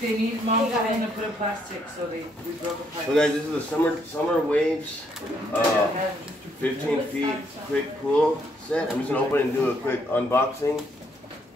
They need mom told to put in plastic, so they we broke a pipe. So guys, this is the summer summer waves, uh, 15 feet quick pool set. I'm just gonna open and do a quick unboxing,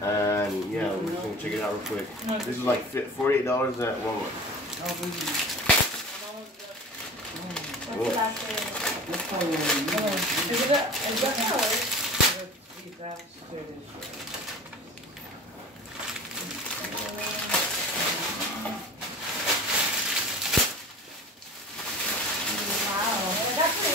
and yeah, we're just gonna check it out real quick. This is like $48 at Walmart. What's the last name? Is it a, is that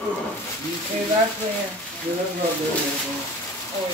though. Okay, that's where. Oh,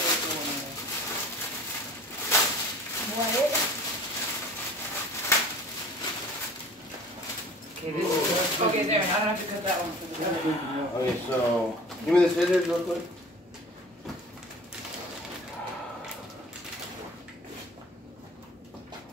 what? Okay, this is, oh, okay, there, I don't have to cut that one for the Okay, so give me the scissors real quick.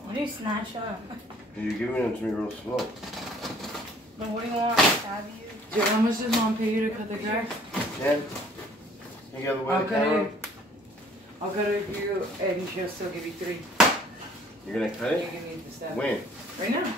What do you snatch up? You're giving them to me real slow. But what do you want? Stab you? Dude, how much does mom pay you to cut the grass? Ten. You got the way I'll cut it. I'll cut it for you, and she'll still give you three. You're gonna cut it? You it? give me the stuff. When? Right now.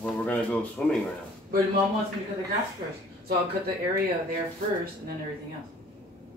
Well, we're gonna go swimming right now. But mom wants me to cut the grass first, so I'll cut the area there first, and then everything else.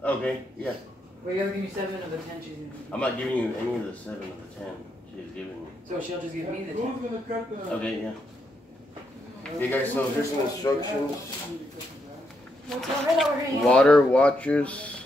Okay, yeah. Well, you gotta give me seven of the ten she's giving me. I'm not giving you any of the seven of the ten she's giving me. So she'll just give me the ten. Who's gonna cut the? Okay, yeah. Okay, guys, so here's some instructions. Water that we're gonna use? Water watchers.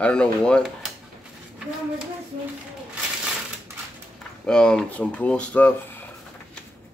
I don't know what. Mom, we're gonna sneak Um, some pool stuff.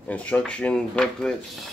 Instruction booklets.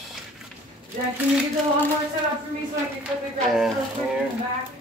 Jack, can you get the lawnmower set up for me so I can cut the grass And real quick in the here. back?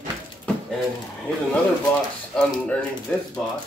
And here's another box underneath this box.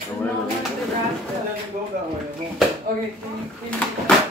For whatever reason. the grass It cut. doesn't go that way. it won't. Okay, can you, can you, uh,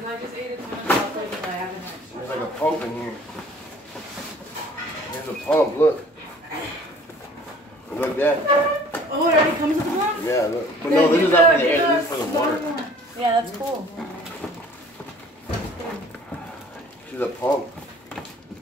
cause I just ate a ton of chocolate and I haven't There's like a pump in here. Here's a pump, look. Look at that. Oh, it already comes with the pump? Yeah, look. But no, this is not for the air, this is for the water. Yeah, that's cool. She's a pump.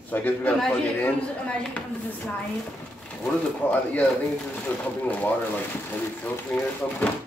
So I guess we gotta plug Imagine it it in. comes, imagine it comes this night. What is the pump? I, yeah, I think it's just for pumping the water, like maybe filtering it or something.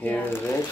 Here it is.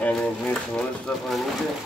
And then here's some other stuff underneath it.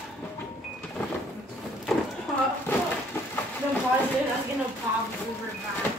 No positive, that's gonna pop over back.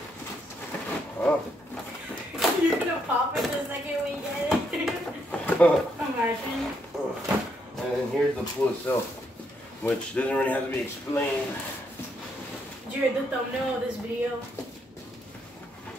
Oh. You're gonna pop it the second we get it. Imagine. And then here's the pool itself, which doesn't really have to be explained. Jarred, the thumbnail of this video.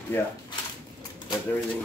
Yeah, that's everything.